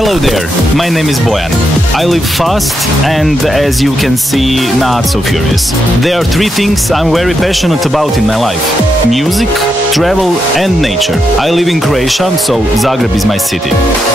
Hello there, my name is Bojan. I live fast and, as you can see, not so furious. There are three things I'm very passionate about in my life music, travel, and nature. I live in Croatia, so Zagreb is my city.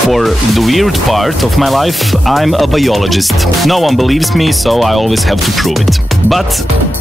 For the weird part of my life, I'm a biologist. No one believes me, so I always have to prove it. But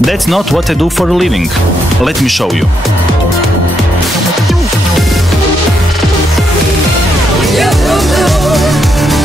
that's not what I do for a living. Let me show you.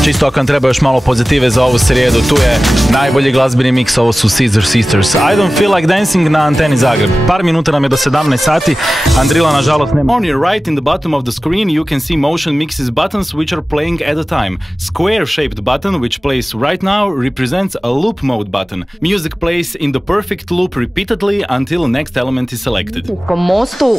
Čisto ako vam treba još malo pozitive za ovu srijedu, tu je najbolji glazbeni miks, ovo su Caesar Sisters. I don't feel like dancing na anteni Zagreb. Par minuta nam je do 17 sati, Andrila nažalost nema. On your right in the bottom of the screen you can see motion mixes buttons which are playing at a time. Square shaped button which plays right now represents a loop mode button. Music plays in the perfect loop repeatedly until next element is selected. Po mostu,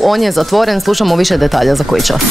on je zatvoren, slušamo više detalja za koji čas.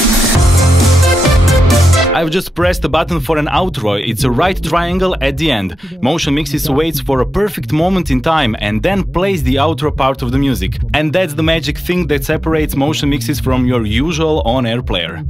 I've just pressed a button for an outro. It's a right triangle at the end. Motion Mixes waits for a perfect moment in time and then plays the outro part of the music. And that's the magic thing that separates Motion Mixes from your usual on-air player.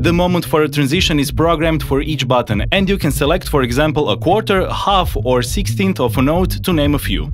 The moment for a transition is programmed for each button and you can select for example a quarter, half or sixteenth of a note to name a few.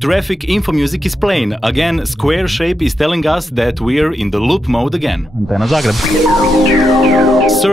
Traffic info music is playing. Again, square shape is telling us that we're in the loop mode again. Zagreb.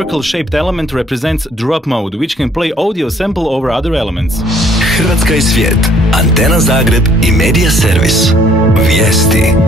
Circle-shaped element represents drop mode, which can play audio sample over other elements. Hrvatska i svijet. Antena Zagreb i Media Servis. Vijesti.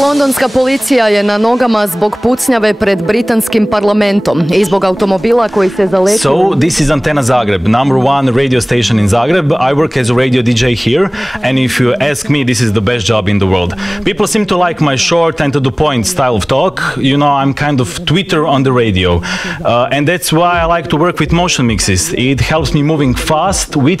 Londonska policija je na nogama zbog pucnjave pred britanskim parlamentom i zbog automobila koji se zaletio. So, this is Antena Zagreb, number one radio station in Zagreb. I work as a radio DJ here, and if you ask me, this is the best job in the world. People seem to like my short and to the point style of talk. You know, I'm kind of Twitter on the radio. Uh, and that's why I like to work with motion mixes. It helps me moving fast, with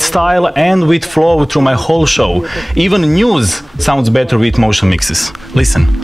style, and with flow through my whole show. Even news sounds better with motion mixes. Listen.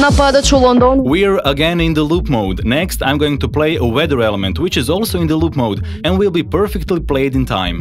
Napadač u Londonu We're again in the loop mode. Next, I'm going to play a weather element, which is also in the loop mode, and will be perfectly played in time.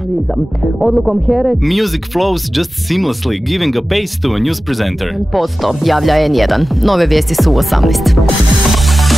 odlukom Here Music flows just seamlessly, giving a pace to a news presenter. posto javlja N1. Nove vijesti su u 18.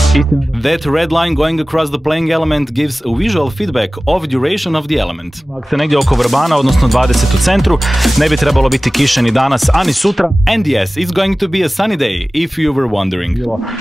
That red line going across the playing element gives a visual feedback of duration of the element. Ako ste negdje oko Vrbana, odnosno 20 u centru, ne bi trebalo biti kiše ni danas, a ni sutra. And yes, it's going to be a sunny day, if you were wondering.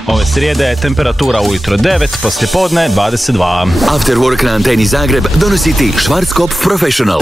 Ove srijede je temperatura ujutro 9, poslijepodne 22. After Work na Anteni Zagreb donosi ti Schwarzkopf Professional.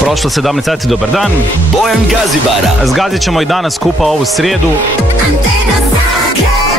Prošlo 17 sati, dobar dan. Bojan Gazibara. Zgazit ćemo i danas skupa ovu srijedu.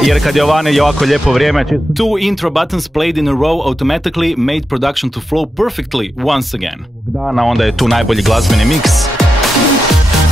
Jer kad je ovane je ovako lijepo vrijeme. Two intro buttons played in a row automatically made production to flow perfectly once again. Dana onda je tu najbolji glazbeni miks.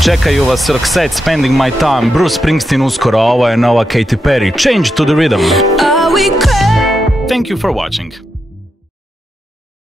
Čekaju vas Roxette, Spending My Time, Bruce Springsteen uskoro, a ovo je nova Katy Perry. Change to the rhythm. Thank you for watching.